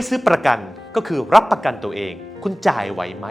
ไม่ซื้อประกันก็คือรับประกันตัวเอง คุณจ่ายไหวไหม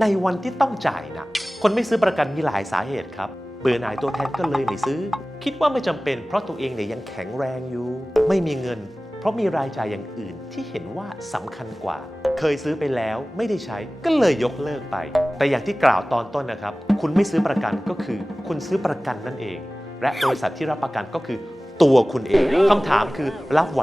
ในวันที่ต้องจ่ายนะคนไม่ซื้อประกันมีหลายสาเหตุครับ เบื่อหน่ายตัวแทนก็เลยไม่ซื้อ คิดว่าไม่จำเป็น เพราะตัวเองเนี่ยยังแข็งแรงอยู่ ไม่มีเงิน เพราะมีรายจ่ายอย่างอื่นที่เห็นว่าสำคัญกว่า เคยซื้อไปแล้วไม่ได้ใช้ก็เลยยกเลิกไป แต่อย่างที่กล่าวตอนต้นนะครับ คุณไม่ซื้อประกันก็คือ คุณซื้อประกันนั่นเอง และบริษัทที่รับประกันก็คือตัวคุณเองคำถามคือรับไหว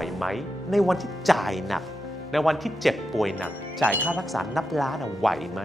ไหม ในวันที่จ่ายหนัก ในวันที่เจ็บป่วยหนัก จ่ายค่ารักษานับล้านอะไหวไหม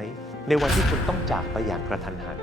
ในวันที่คุณต้องจากไปอย่างกระทันหัน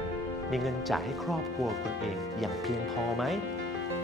มีเงินจ่ายให้ครอบครัวคุณเองอย่างเพียงพอไหม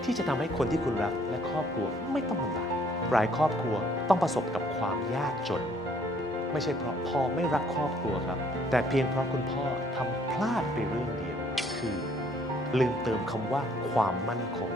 ที่จะทำให้คนที่คุณรักและครอบครัวไม่ต้องลำบากหลายครอบครัวต้องประสบกับความยากจน ไม่ใช่เพราะพ่อไม่รักครอบครัวครับ แต่เพียงเพราะคุณพ่อทำพลาดไปเรื่องเดียว คือ ลืมเติมคำว่าความมั่นคง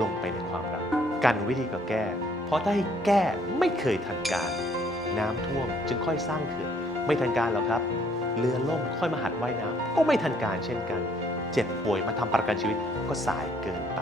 ลงไปในความรัก กันวิธีก็แก้ เพราะถ้าให้แก้ไม่เคยทันการ น้ำท่วมจึงค่อยสร้างเขื่อนไม่ทันการหรอกครับ เรือล่มค่อยมาหัดว่ายน้ำก็ไม่ทันการเช่นกัน เจ็บป่วยมาทำประกันชีวิตก็สายเกินไป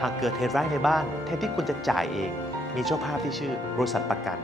หากเกิดเหตุร้ายในบ้านแทนที่คุณจะจ่ายเอง มีเจ้าภาพที่ชื่อบริษัทประกัน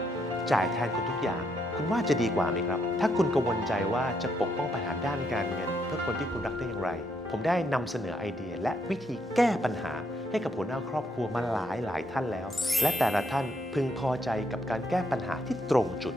จ่ายแทนคุณทุกอย่าง คุณว่าจะดีกว่าไหมครับ ถ้าคุณกังวลใจว่าจะปกป้องปัญหาด้านการเงิน เพื่อคนที่คุณรักได้อย่างไร ผมได้นำเสนอไอเดีย และวิธีแก้ปัญหาให้กับหัวหน้าครอบครัวมาหลายหลายท่านแล้ว และแต่ละท่านพึงพอใจกับการแก้ปัญหาที่ตรงจุด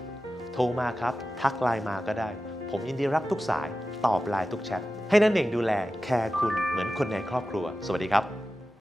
โทรมาครับ ทักไลน์มาก็ได้ ผมยินดีรับทุกสาย ตอบไลน์ทุกแชทให้นั่นเองดูแลแคร์คุณเหมือนคนในครอบครัว สวัสดีครับ